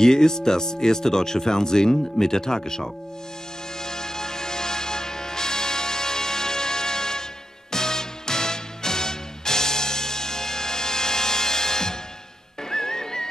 Hier ist das erste deutsche Fernsehen mit der Tagesschau.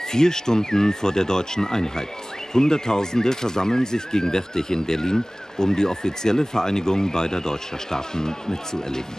Vier Stunden vor der deutschen Einheit. Hunderttausende versammeln sich gegenwärtig in Berlin, um die offizielle Vereinigung beider deutscher Staaten mitzuerleben.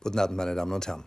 Guten Abend, meine Damen und Herren.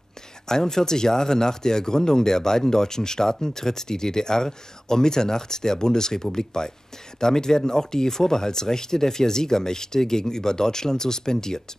41 Jahre nach der Gründung der beiden deutschen Staaten tritt die DDR um Mitternacht der Bundesrepublik bei. Damit werden auch die Vorbehaltsrechte der vier Siegermächte gegenüber Deutschland suspendiert.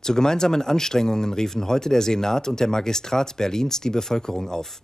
Zu gemeinsamen Anstrengungen riefen heute der Senat und der Magistrat Berlins die Bevölkerung auf.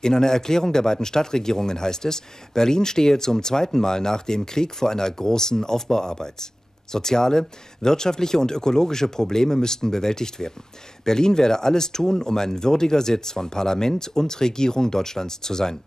In einer Erklärung der beiden Stadtregierungen heißt es, Berlin stehe zum zweiten Mal nach dem Krieg vor einer großen Aufbauarbeit. Soziale, wirtschaftliche und ökologische Probleme müssten bewältigt werden. Berlin werde alles tun, um ein würdiger Sitz von Parlament und Regierung Deutschlands zu sein.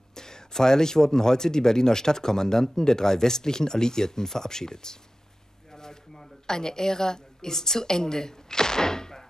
Feierlich wurden heute die Berliner Stadtkommandanten der drei westlichen Alliierten verabschiedet. Eine Ära ist zu Ende.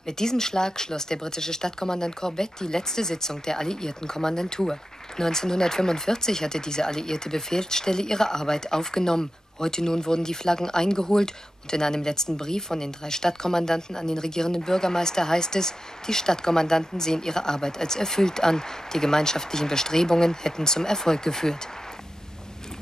Mit diesem Schlag schloss der britische Stadtkommandant Corbett die letzte Sitzung der alliierten Kommandantur. 1945 hatte diese alliierte Befehlsstelle ihre Arbeit aufgenommen. Heute nun wurden die Flaggen eingeholt und in einem letzten Brief von den drei Stadtkommandanten an den regierenden Bürgermeister heißt es, die Stadtkommandanten sehen ihre Arbeit als erfüllt an. Die gemeinschaftlichen Bestrebungen hätten zum Erfolg geführt.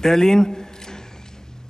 Berlin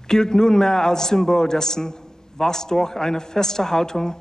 gilt nunmehr als Symbol dessen, was durch eine feste Haltung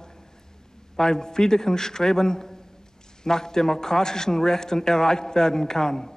beim friedlichen Streben nach demokratischen Rechten erreicht werden kann.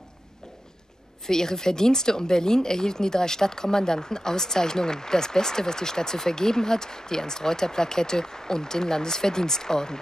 Für ihre Verdienste um Berlin erhielten die drei Stadtkommandanten Auszeichnungen. Das Beste, was die Stadt zu vergeben hat, die Ernst-Reuter-Plakette und den Landesverdienstorden.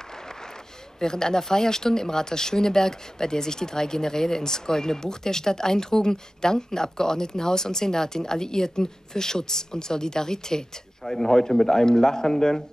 Während einer Feierstunde im Rathaus Schöneberg, bei der sich die drei Generäle ins Goldene Buch der Stadt eintrugen, dankten Abgeordnetenhaus und Senat den Alliierten für Schutz und Solidarität. Wir scheiden heute mit einem lachenden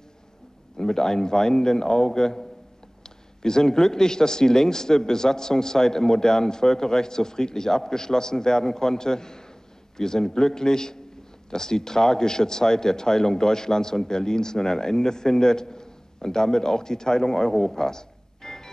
und mit einem weinenden Auge. Wir sind glücklich, dass die längste Besatzungszeit im modernen Völkerrecht so friedlich abgeschlossen werden konnte. Wir sind glücklich, dass die tragische Zeit der Teilung Deutschlands und Berlins nun ein Ende findet und damit auch die Teilung Europas.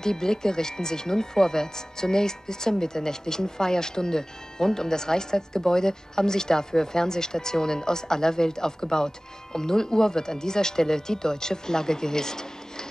Die Blicke richten sich nun vorwärts, zunächst bis zur mitternächtlichen Feierstunde. Rund um das Reichstagsgebäude haben sich dafür Fernsehstationen aus aller Welt aufgebaut. Um 0 Uhr wird an dieser Stelle die deutsche Flagge gehisst.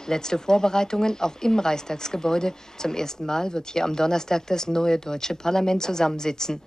Letzte Vorbereitungen auch im Reichstagsgebäude. Zum ersten Mal wird hier am Donnerstag das neue deutsche Parlament zusammensitzen.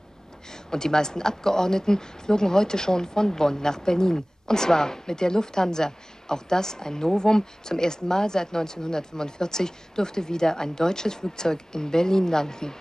Und die meisten Abgeordneten flogen heute schon von Bonn nach Berlin. Und zwar mit der Lufthansa. Auch das ein Novum. Zum ersten Mal seit 1945 durfte wieder ein deutsches Flugzeug in Berlin landen.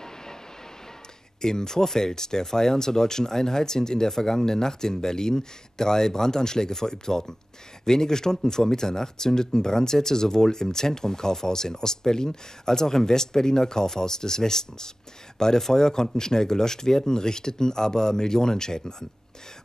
Im Vorfeld der Feiern zur deutschen Einheit sind in der vergangenen Nacht in Berlin drei Brandanschläge verübt worden. Wenige Stunden vor Mitternacht zündeten Brandsätze sowohl im Zentrum Kaufhaus in Ostberlin als auch im Westberliner Kaufhaus des Westens. Beide Feuer konnten schnell gelöscht werden, richteten aber Millionenschäden an.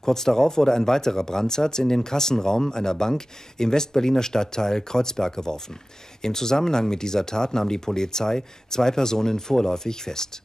Kurz darauf wurde ein weiterer Brandsatz in den Kassenraum einer Bank im Westberliner Stadtteil Kreuzberg geworfen. Im Zusammenhang mit dieser Tat nahm die Polizei zwei Personen vorläufig fest.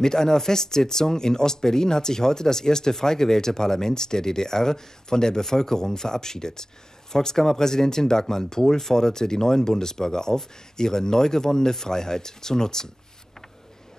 Mit einer Festsitzung in Ostberlin hat sich heute das erste frei gewählte Parlament der DDR von der Bevölkerung verabschiedet. Volkskammerpräsidentin Bergmann-Pohl forderte die neuen Bundesbürger auf, ihre neu gewonnene Freiheit zu nutzen.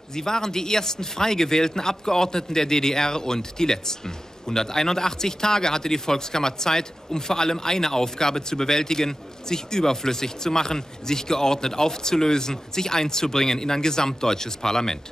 Sie waren die ersten frei gewählten Abgeordneten der DDR und die letzten. 181 Tage hatte die Volkskammer Zeit, um vor allem eine Aufgabe zu bewältigen, sich überflüssig zu machen, sich geordnet aufzulösen, sich einzubringen in ein gesamtdeutsches Parlament.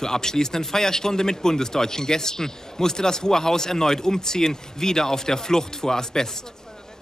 Zur abschließenden Feierstunde mit bundesdeutschen Gästen musste das Hohe Haus erneut umziehen, wieder auf der Flucht vor Asbest.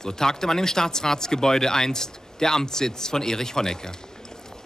So tagte man im Staatsratsgebäude einst, der Amtssitz von Erich Honecker.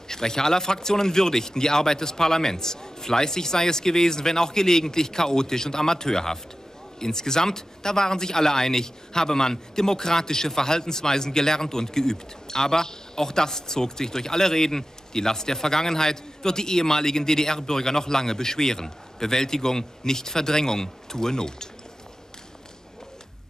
Sprecher aller Fraktionen würdigten die Arbeit des Parlaments. Fleißig sei es gewesen, wenn auch gelegentlich chaotisch und amateurhaft. Insgesamt, da waren sich alle einig, habe man demokratische Verhaltensweisen gelernt und geübt. Aber auch das zog sich durch alle Reden. Die Last der Vergangenheit wird die ehemaligen DDR-Bürger noch lange beschweren. Bewältigung, nicht Verdrängung, tue Not.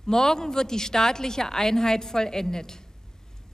Morgen wird die staatliche Einheit vollendet.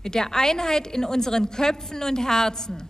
Mit der Einheit in unseren Köpfen und Herzen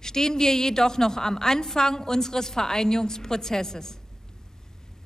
stehen wir jedoch noch am Anfang unseres Vereinigungsprozesses.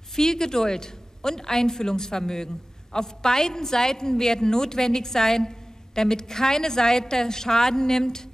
Viel Geduld und Einfühlungsvermögen auf beiden Seiten werden notwendig sein, damit keine Seite Schaden nimmt.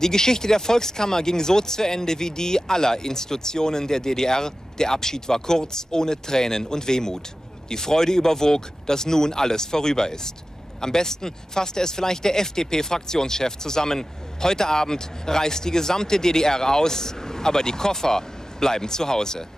Die Geschichte der Volkskammer ging so zu Ende wie die aller Institutionen der DDR. Der Abschied war kurz, ohne Tränen und Wehmut. Die Freude überwog, dass nun alles vorüber ist. Am besten fasste es vielleicht der FDP-Fraktionschef zusammen. Heute Abend reist die gesamte DDR aus, aber die Koffer bleiben zu Hause.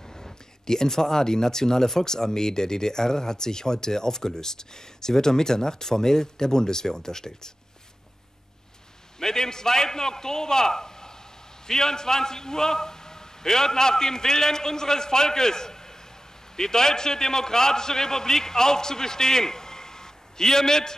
Die NVA, die Nationale Volksarmee der DDR, hat sich heute aufgelöst. Sie wird um Mitternacht formell der Bundeswehr unterstellt. Mit dem 2. Oktober, 24 Uhr, hört nach dem Willen unseres Volkes die Deutsche Demokratische Republik auf zu bestehen. Hiermit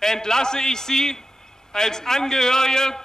entlasse ich Sie als Angehörige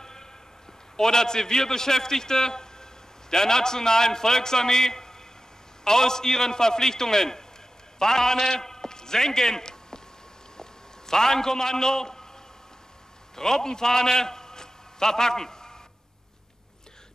oder Zivilbeschäftigte der Nationalen Volksarmee aus ihren Verpflichtungen. Fahne senken. Fahnenkommando, Truppenfahne verpacken.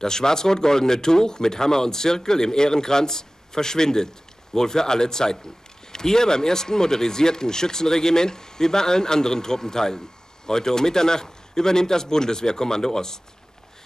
Das schwarz-rot-goldene Tuch mit Hammer und Zirkel im Ehrenkranz verschwindet, wohl für alle Zeiten. Hier beim ersten motorisierten Schützenregiment wie bei allen anderen Truppenteilen. Heute um Mitternacht übernimmt das Bundeswehrkommando Ost.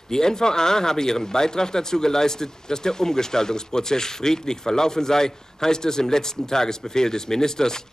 Die NVA habe ihren Beitrag dazu geleistet, dass der Umgestaltungsprozess friedlich verlaufen sei, heißt es im letzten Tagesbefehl des Ministers.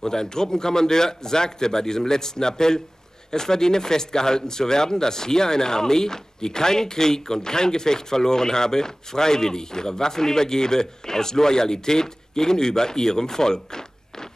Und ein Truppenkommandeur sagte bei diesem letzten Appell, es verdiene festgehalten zu werden, dass hier eine Armee, die keinen Krieg und kein Gefecht verloren habe, freiwillig ihre Waffen übergebe aus Loyalität gegenüber ihrem Volk.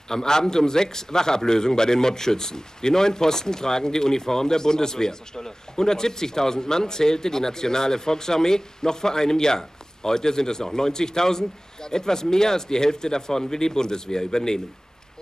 Am Abend um sechs Wachablösung bei den Mottschützen. Die neuen Posten tragen die Uniform der Bundeswehr. 170.000 Mann zählte die Nationale Volksarmee noch vor einem Jahr. Heute sind es noch 90.000. Etwas mehr als die Hälfte davon will die Bundeswehr übernehmen.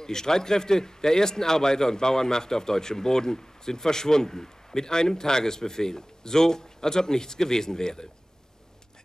Die Streitkräfte der ersten Arbeiter- und Bauernmacht auf deutschem Boden sind verschwunden mit einem Tagesbefehl, so als ob nichts gewesen wäre.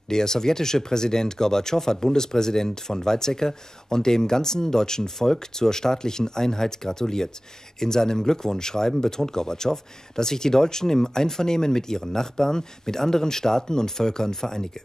Der sowjetische Präsident Gorbatschow hat Bundespräsident von Weizsäcker und dem ganzen deutschen Volk zur staatlichen Einheit gratuliert. In seinem Glückwunschschreiben betont Gorbatschow, dass sich die Deutschen im Einvernehmen mit ihren Nachbarn, mit anderen Staaten und Völkern vereinige.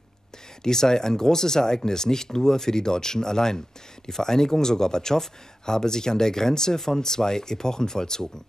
Dies sei ein großes Ereignis nicht nur für die Deutschen allein. Die Vereinigung, so Gorbatschow, habe sich an der Grenze von zwei Epochen vollzogen.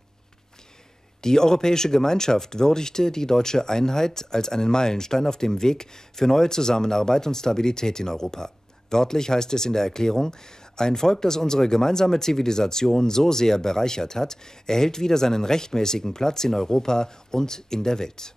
Die Europäische Gemeinschaft würdigte die deutsche Einheit als einen Meilenstein auf dem Weg für neue Zusammenarbeit und Stabilität in Europa. Wörtlich heißt es in der Erklärung, ein Volk, das unsere gemeinsame Zivilisation so sehr bereichert hat, erhält wieder seinen rechtmäßigen Platz in Europa und in der Welt.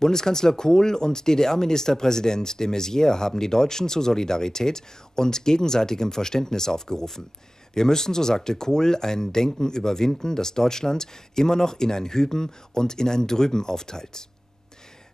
Bundeskanzler Kohl und DDR-Ministerpräsident de Maizière haben die Deutschen zu Solidarität und gegenseitigem Verständnis aufgerufen. Wir müssen, so sagte Kohl, ein Denken überwinden, das Deutschland immer noch in ein Hüben und in ein Drüben aufteilt.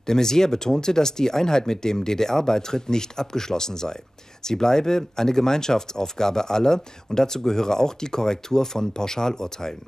De Maizière betonte, dass die Einheit mit dem DDR-Beitritt nicht abgeschlossen sei. Sie bleibe eine Gemeinschaftsaufgabe aller und dazu gehöre auch die Korrektur von Pauschalurteilen.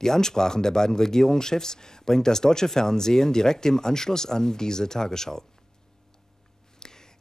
Die Ansprachen der beiden Regierungschefs bringt das deutsche Fernsehen direkt im Anschluss an diese Tagesschau.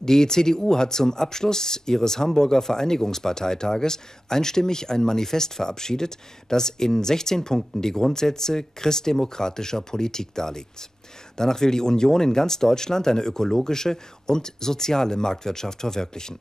Die CDU hat zum Abschluss ihres Hamburger Vereinigungsparteitages einstimmig ein Manifest verabschiedet, das in 16 Punkten die Grundsätze christdemokratischer Politik darlegt. Danach will die Union in ganz Deutschland eine ökologische und soziale Marktwirtschaft verwirklichen.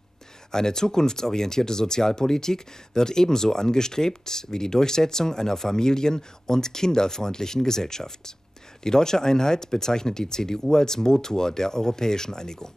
Eine zukunftsorientierte Sozialpolitik wird ebenso angestrebt wie die Durchsetzung einer familien- und kinderfreundlichen Gesellschaft. Die deutsche Einheit bezeichnet die CDU als Motor der europäischen Einigung.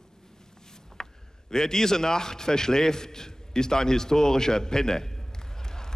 Wer diese Nacht verschläft, ist ein historischer Penner.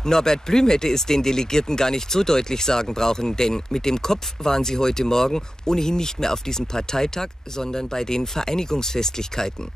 Norbert Blüm hätte es den Delegierten gar nicht so deutlich sagen brauchen, denn mit dem Kopf waren sie heute Morgen ohnehin nicht mehr auf diesem Parteitag, sondern bei den Vereinigungsfestlichkeiten.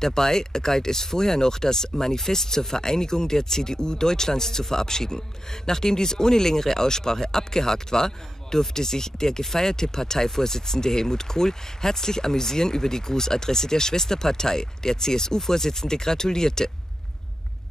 Dabei galt es vorher noch, das Manifest zur Vereinigung der CDU Deutschlands zu verabschieden. Nachdem dies ohne längere Aussprache abgehakt war, durfte sich der gefeierte Parteivorsitzende Helmut Kohl herzlich amüsieren über die Grußadresse der Schwesterpartei. Der CSU-Vorsitzende gratulierte.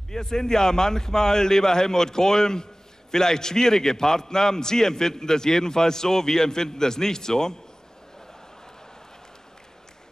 Wir sind ja manchmal, lieber Helmut Kohl, vielleicht schwierige Partner. Sie empfinden das jedenfalls so, wir empfinden das nicht so.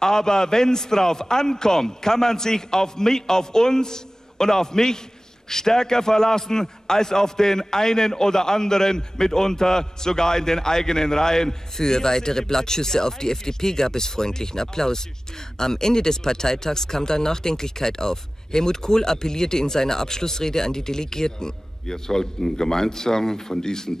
Aber wenn es darauf ankommt, kann man sich auf, mich, auf uns und auf mich stärker verlassen als auf den einen oder anderen, mitunter sogar in den eigenen Reihen. Für weitere Blattschüsse auf die FDP gab es freundlichen Applaus. Am Ende des Parteitags kam dann Nachdenklichkeit auf. Helmut Kohl appellierte in seiner Abschlussrede an die Delegierten. Wir sollten gemeinsam von diesen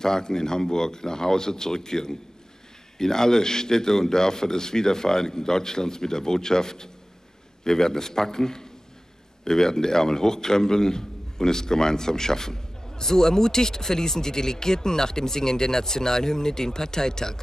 Tagen in Hamburg nach Hause zurückkehren. In alle Städte und Dörfer des wiedervereinigten Deutschlands mit der Botschaft, wir werden es packen, wir werden die Ärmel hochkrempeln und es gemeinsam schaffen. So ermutigt verließen die Delegierten nach dem Singen der Nationalhymne den Parteitag.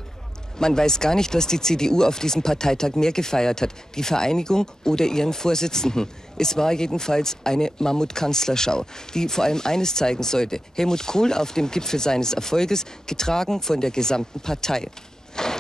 Man weiß gar nicht, was die CDU auf diesem Parteitag mehr gefeiert hat, die Vereinigung oder ihren Vorsitzenden. Es war jedenfalls eine Mammutkanzlerschau, die vor allem eines zeigen sollte. Helmut Kohl auf dem Gipfel seines Erfolges, getragen von der gesamten Partei.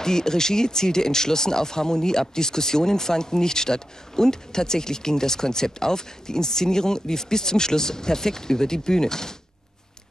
Die Regie zielte entschlossen auf Harmonie ab. Diskussionen fanden nicht statt. Und tatsächlich ging das Konzept auf. Die Inszenierung lief bis zum Schluss perfekt über die Bühne.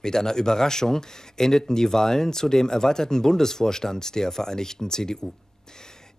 Mit einer Überraschung endeten die Wahlen zu dem erweiterten Bundesvorstand der Vereinigten CDU.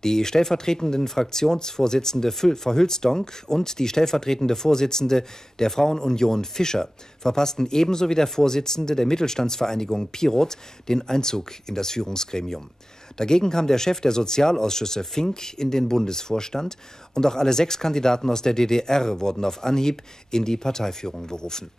Die stellvertretenden Fraktionsvorsitzende Verhülstonk und die stellvertretende Vorsitzende der Frauenunion Fischer verpassten ebenso wie der Vorsitzende der Mittelstandsvereinigung Pirot den Einzug in das Führungsgremium. Dagegen kam der Chef der Sozialausschüsse Fink in den Bundesvorstand und auch alle sechs Kandidaten aus der DDR wurden auf Anhieb in die Parteiführung berufen.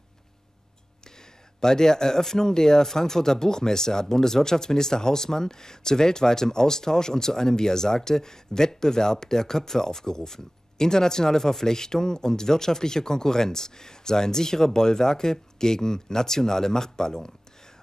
Bei der Eröffnung der Frankfurter Buchmesse hat Bundeswirtschaftsminister Hausmann zu weltweitem Austausch und zu einem, wie er sagte, Wettbewerb der Köpfe aufgerufen. Internationale Verflechtung und wirtschaftliche Konkurrenz seien sichere Bollwerke gegen nationale Machtballung.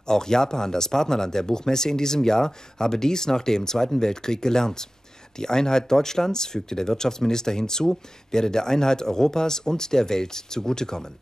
Auch Japan, das Partnerland der Buchmesse in diesem Jahr, habe dies nach dem Zweiten Weltkrieg gelernt. Die Einheit Deutschlands, fügte der Wirtschaftsminister hinzu, werde der Einheit Europas und der Welt zugutekommen.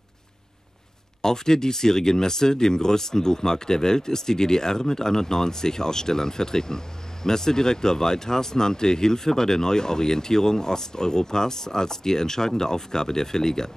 Auf der diesjährigen Messe, dem größten Buchmarkt der Welt, ist die DDR mit 91 Ausstellern vertreten. Messedirektor Weithas nannte Hilfe bei der Neuorientierung Osteuropas als die entscheidende Aufgabe der Verleger.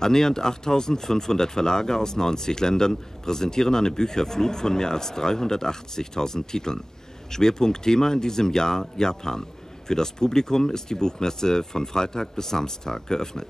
Annähernd 8500 Verlage aus 90 Ländern präsentieren eine Bücherflut von mehr als 380.000 Titeln. Schwerpunktthema in diesem Jahr Japan. Für das Publikum ist die Buchmesse von Freitag bis Samstag geöffnet.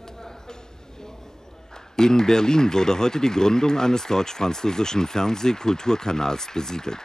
In Berlin wurde heute die Gründung eines deutsch-französischen Fernsehkulturkanals besiegelt.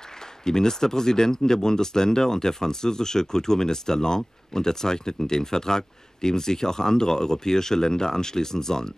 Die Ministerpräsidenten der Bundesländer und der französische Kulturminister Land unterzeichneten den Vertrag, dem sich auch andere europäische Länder anschließen sollen.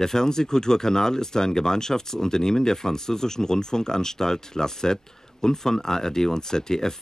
Der Fernsehkulturkanal ist ein Gemeinschaftsunternehmen der französischen Rundfunkanstalt La 7 und von ARD und ZDF.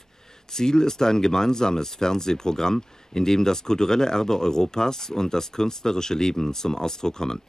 Ziel ist ein gemeinsames Fernsehprogramm, in dem das kulturelle Erbe Europas und das künstlerische Leben zum Ausdruck kommen.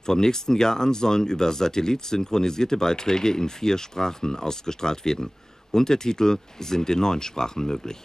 Vom nächsten Jahr an sollen über Satellit synchronisierte Beiträge in vier Sprachen ausgestrahlt werden. Untertitel sind in neun Sprachen möglich.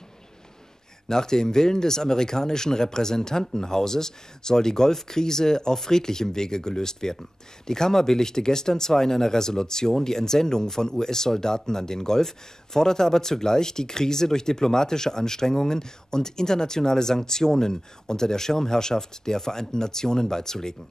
Nach dem Willen des amerikanischen Repräsentantenhauses soll die Golfkrise auf friedlichem Wege gelöst werden. Die Kammer billigte gestern zwar in einer Resolution die Entsendung von US-Soldaten an den Golf, forderte aber zugleich, die Krise durch diplomatische Anstrengungen und internationale Sanktionen unter der Schirmherrschaft der Vereinten Nationen beizulegen.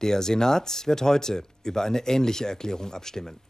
Der Senat wird heute über eine ähnliche Erklärung abstimmen.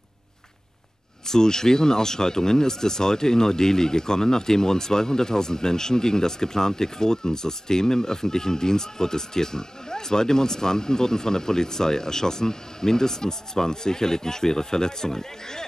Zu schweren Ausschreitungen ist es heute in Neu-Delhi gekommen, nachdem rund 200.000 Menschen gegen das geplante Quotensystem im öffentlichen Dienst protestierten. Zwei Demonstranten wurden von der Polizei erschossen, mindestens 20 erlitten schwere Verletzungen.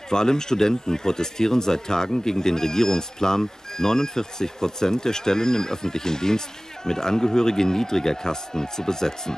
Vor allem Studenten protestieren seit Tagen gegen den Regierungsplan, 49 Prozent der Stellen im öffentlichen Dienst mit Angehörigen niedriger Kasten zu besetzen.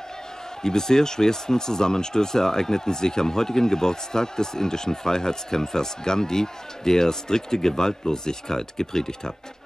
Die bisher schwersten Zusammenstöße ereigneten sich am heutigen Geburtstag des indischen Freiheitskämpfers Gandhi, der strikte Gewaltlosigkeit gepredigt hat.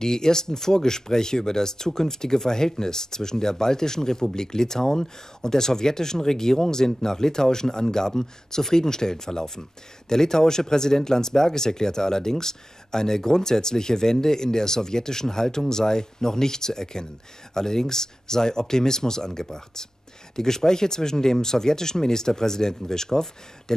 Die ersten Vorgespräche über das zukünftige Verhältnis zwischen der Baltischen Republik Litauen und der sowjetischen Regierung sind nach litauischen Angaben zufriedenstellend verlaufen. Der litauische Präsident Landsbergis erklärte allerdings, eine grundsätzliche Wende in der sowjetischen Haltung sei noch nicht zu erkennen. Allerdings sei Optimismus angebracht. Die Gespräche zwischen dem sowjetischen Ministerpräsidenten Ryschkow, der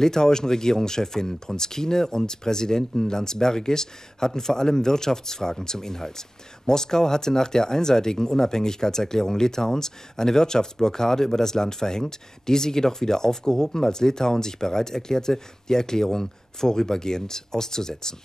litauischen Regierungschefin Prunskine und Präsidenten Landsbergis hatten vor allem Wirtschaftsfragen zum Inhalt. Moskau hatte nach der einseitigen Unabhängigkeitserklärung Litauens eine Wirtschaftsblockade über das Land verhängt, diese jedoch wieder aufgehoben, als Litauen sich bereit erklärte, die Erklärung vorübergehend auszusetzen.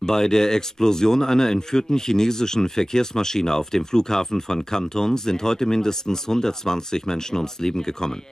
Bei der Explosion einer entführten chinesischen Verkehrsmaschine auf dem Flughafen von Kanton sind heute mindestens 120 Menschen ums Leben gekommen.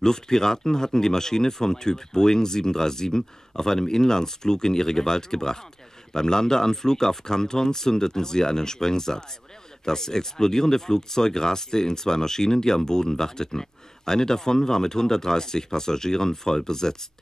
Luftpiraten hatten die Maschine vom Typ Boeing 737 auf einem Inlandsflug in ihre Gewalt gebracht. Beim Landeanflug auf Kanton zündeten sie einen Sprengsatz. Das explodierende Flugzeug raste in zwei Maschinen, die am Boden warteten. Eine davon war mit 130 Passagieren voll besetzt.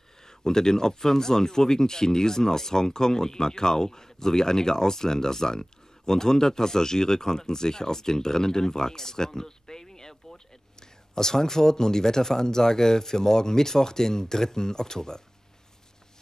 Unter den Opfern sollen vorwiegend Chinesen aus Hongkong und Macau sowie einige Ausländer sein. Rund 100 Passagiere konnten sich aus den brennenden Wracks retten. Aus Frankfurt nun die Wetterveransage für morgen Mittwoch, den 3. Oktober.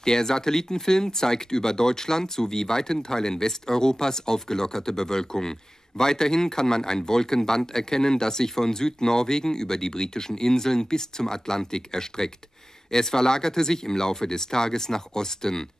Der Satellitenfilm zeigt über Deutschland sowie weiten Teilen Westeuropas aufgelockerte Bewölkung. Weiterhin kann man ein Wolkenband erkennen, das sich von Südnorwegen über die britischen Inseln bis zum Atlantik erstreckt. Es verlagerte sich im Laufe des Tages nach Osten.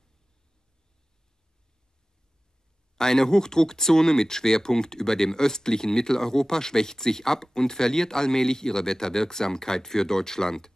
Eine Hochdruckzone mit Schwerpunkt über dem östlichen Mitteleuropa schwächt sich ab und verliert allmählich ihre Wetterwirksamkeit für Deutschland.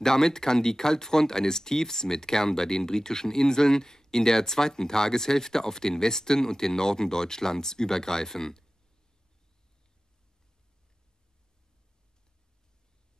Damit kann die Kaltfront eines Tiefs mit Kern bei den britischen Inseln in der zweiten Tageshälfte auf den Westen und den Norden Deutschlands übergreifen.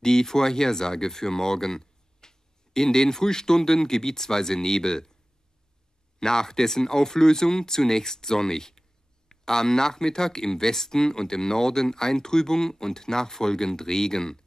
Die Vorhersage für morgen. In den Frühstunden gebietsweise Nebel. Nach dessen Auflösung zunächst sonnig. Am Nachmittag im Westen und im Norden Eintrübung und nachfolgend Regen.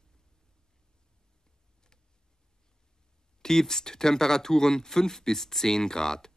Tiefsttemperaturen 5 bis 10 Grad.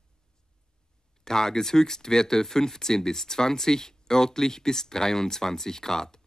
Tageshöchstwerte 15 bis 20, örtlich bis 23 Grad.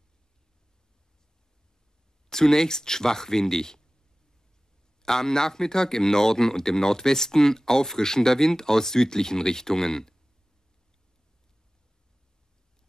Zunächst schwachwindig. Am Nachmittag im Norden und im Nordwesten auffrischender Wind aus südlichen Richtungen.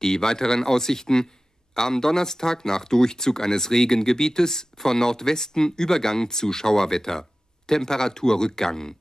Die weiteren Aussichten am Donnerstag nach Durchzug eines Regengebietes von Nordwesten Übergang zu Schauerwetter. Temperaturrückgang.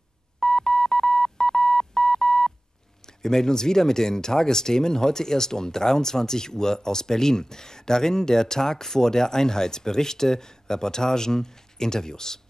Wir melden uns wieder mit den Tagesthemen, heute erst um 23 Uhr aus Berlin. Darin der Tag vor der Einheit, Berichte, Reportagen, Interviews.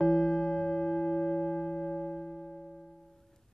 thank you